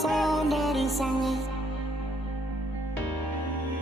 Sondari sange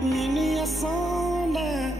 Mini ya sonde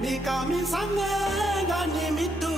Mika mi sange gani mitu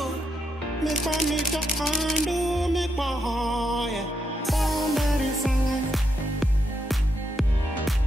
Mi pa mi to andu mi pa hoye Sondari sange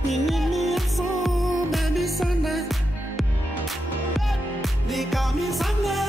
Mini mi ya sonde baby sonde Mika mi sange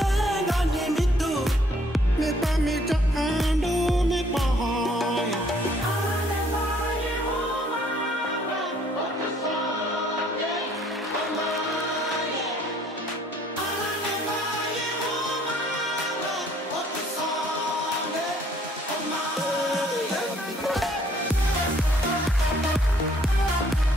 gani mitu Mi pa mi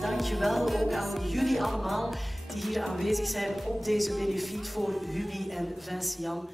Dankjewel ook aan jullie allemaal die hier aanwezig zijn op deze benefiet voor Hubi en Vincian.